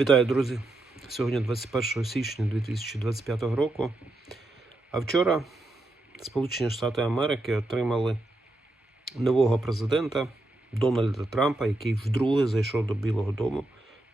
Вітаю, друзі! Сьогодні 21 січня 2025 року. А вчора Сполучені Штати Америки отримали нового президента Дональда Трампа, який вдруге зайшов до Білого Дому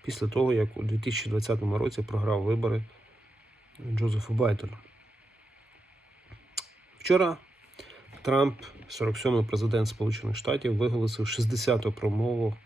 після того, як у 2020 році програв вибори Джозефу Байдену. Вчора Трамп, 47-й президент Сполучених Штатів, виголосив 60-ту промову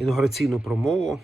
інаугураційну промову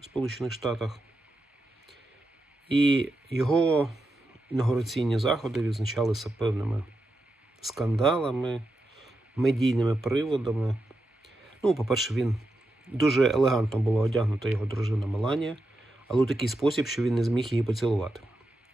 в Сполучених Штатах. І його інаугураційні заходи відзначалися певними скандалами, медійними приводами. Ну, по-перше, він дуже елегантно була одягнута його дружина Меланія, але у такий спосіб, що він не зміг її поцілувати.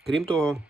Крім того,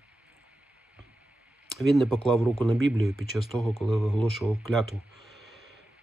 він не поклав руку на Біблію під час того, коли виголошував клятву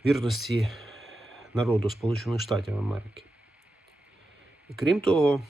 вірності народу Сполучених Штатів Америки. Крім того,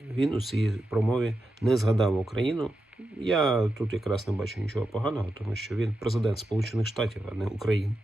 він у цій промові не згадав Україну. Я тут якраз не бачу нічого поганого, тому що він президент Сполучених Штатів, а не України.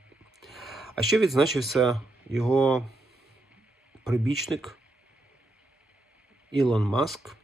А ще відзначився його прибічник Ілон Маск,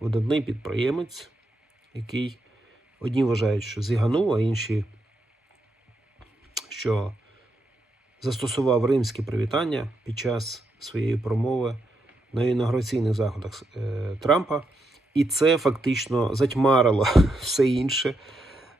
видатний підприємець, який одні вважають, що зіганув, а інші, що застосував римські привітання під час своєї промови на інаугураційних заходах е, Трампа. І це фактично затьмарило все інше,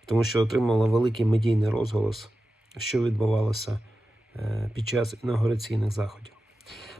тому що отримало великий медійний розголос, що відбувалося е, під час інаугураційних заходів.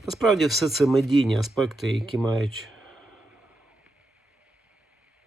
Насправді, все це медійні аспекти, які мають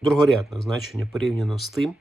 другорядне значення порівняно з тим,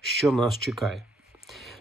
що нас чекає.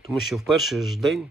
Тому що в перший ж день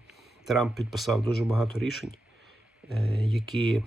Трамп підписав дуже багато рішень, е, які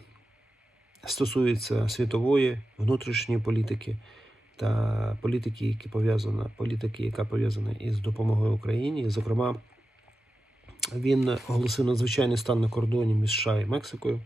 стосуються світової внутрішньої політики та політики, які пов'язана, політики, яка пов'язана із допомогою Україні. Зокрема, він оголосив надзвичайний стан на кордоні між США і Мексикою.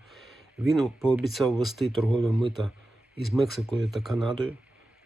Він пообіцяв ввести торгові мита із Мексикою та Канадою.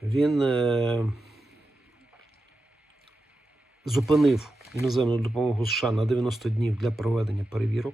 Він е, зупинив іноземну допомогу США на 90 днів для проведення перевірок.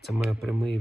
Це має пряме е,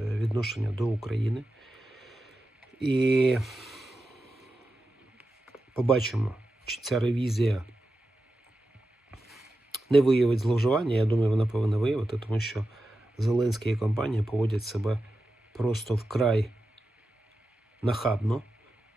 відношення до України. І побачимо, чи ця ревізія не виявить зловживання. Я думаю, вона повинна виявити, тому що Зеленський і компанія поводять себе просто вкрай нахабно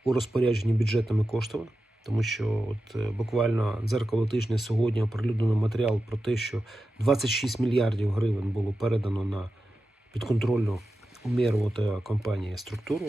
у розпорядженні бюджетними коштами. Тому що от е, буквально дзеркало тижня сьогодні оприлюднено матеріал про те, що 26 мільярдів гривень було передано на підконтрольну уміру компанії структуру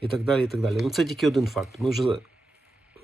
і так далі. і так далі. Ну це тільки один факт. Ми вже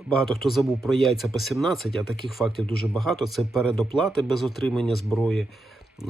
багато хто забув про яйця по 17, а таких фактів дуже багато. Це передоплати без отримання зброї,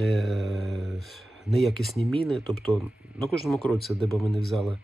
е- неякісні міни. Тобто на кожному кроці, де би ми не взяли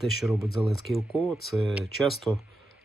те, що робить Зеленський ОКО, це часто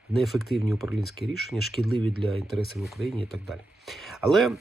неефективні управлінські рішення, шкідливі для інтересів України і так далі. Але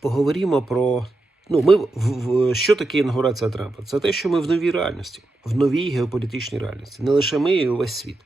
поговоримо про. Ну, ми в, в що таке інаугурація Трампа? Це те, що ми в новій реальності, в новій геополітичній реальності. Не лише ми, і увесь світ.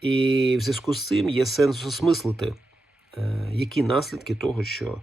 І в зв'язку з цим є сенс осмислити, е, які наслідки того, що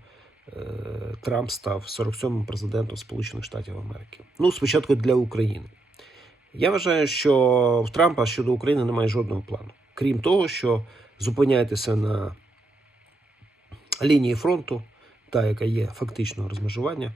е, Трамп став 47-м президентом Сполучених Штатів Америки. Ну, спочатку для України. Я вважаю, що в Трампа щодо України немає жодного плану. Крім того, що зупиняйтеся на лінії фронту, та яка є фактичного розмежування,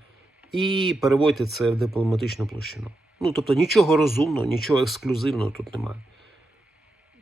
і переводьте це в дипломатичну площину. Ну тобто нічого розумного, нічого ексклюзивного тут немає.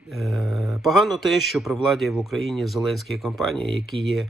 Е, Погано те, що при владі в Україні Зеленські компанії, які є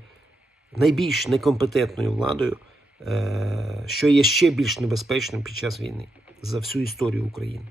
найбільш некомпетентною владою, е, що є ще більш небезпечним під час війни за всю історію України.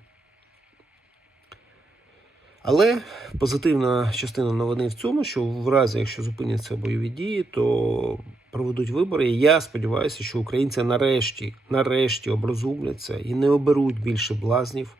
Але позитивна частина новини в цьому, що в разі, якщо зупиняться бойові дії, то проведуть вибори. І я сподіваюся, що українці нарешті, нарешті оброзумляться і не оберуть більше блазнів,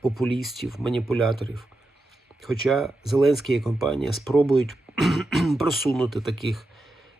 популістів, маніпуляторів. Хоча Зеленський і компанія спробують просунути таких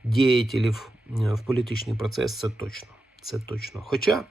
діятелів в політичний процес, це точно. Це точно. Хоча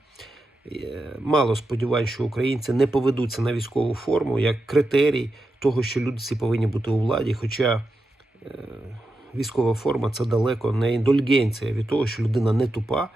е, мало сподівань, що українці не поведуться на військову форму як критерій того, що люди ці повинні бути у владі. Хоча е, військова форма це далеко не індульгенція від того, що людина не тупа,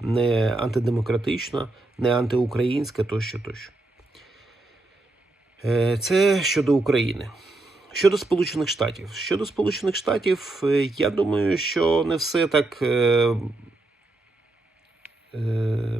не антидемократична, не антиукраїнська тощо тощо. Е, Це щодо України. Щодо Сполучених Штатів. Щодо Сполучених Штатів, е, я думаю, що не все так е,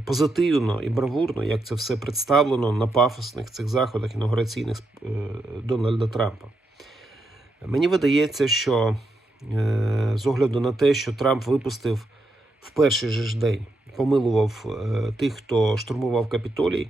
позитивно і бравурно, як це все представлено на пафосних цих заходах інаугураційних е, Дональда Трампа. Мені видається, що е, з огляду на те, що Трамп випустив в перший же ж день, помилував е, тих, хто штурмував Капітолій,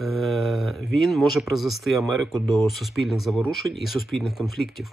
е, він може призвести Америку до суспільних заворушень і суспільних конфліктів,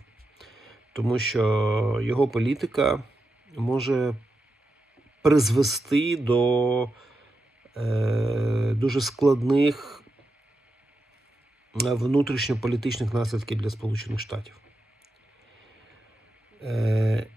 тому що його політика може призвести до е, дуже складних внутрішньополітичних наслідків для Сполучених Штатів. Е,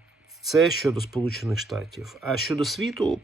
Це щодо Сполучених Штатів. А щодо світу,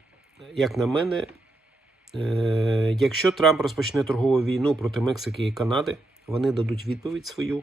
як на мене, е, якщо Трамп розпочне торгову війну проти Мексики і Канади, вони дадуть відповідь свою.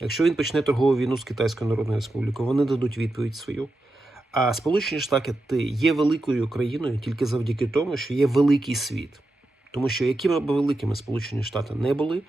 Якщо він почне торгову війну з Китайською Народною Республікою, вони дадуть відповідь свою. А Сполучені Штати є великою країною тільки завдяки тому, що є великий світ. Тому що якими б великими Сполучені Штати не були,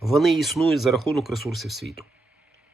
вони існують за рахунок ресурсів світу.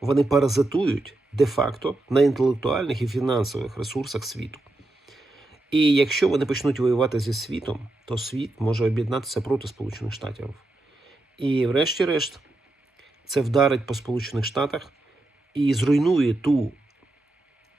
Вони паразитують де-факто на інтелектуальних і фінансових ресурсах світу. І якщо вони почнуть воювати зі світом, то світ може об'єднатися проти Сполучених Штатів. І, врешті-решт, це вдарить по Сполучених Штатах і зруйнує ту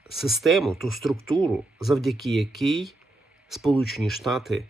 систему, ту структуру, завдяки якій Сполучені Штати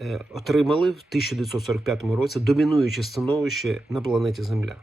е, отримали в 1945 році домінуюче становище на планеті Земля.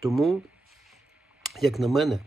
Тому, як на мене,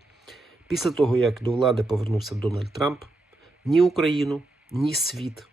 після того, як до влади повернувся Дональд Трамп, ні Україну, ні світ,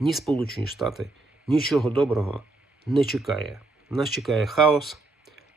ні Сполучені Штати нічого доброго не чекає. Нас чекає хаос,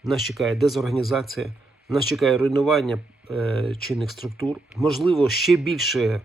нас чекає дезорганізація, нас чекає руйнування е, чинних структур, можливо, ще більше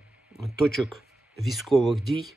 точок військових дій,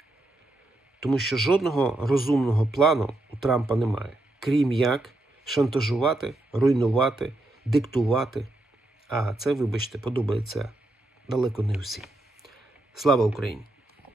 тому що жодного розумного плану у Трампа немає, крім як шантажувати, руйнувати, диктувати. А це, вибачте, подобається далеко не усім. Слава Україні!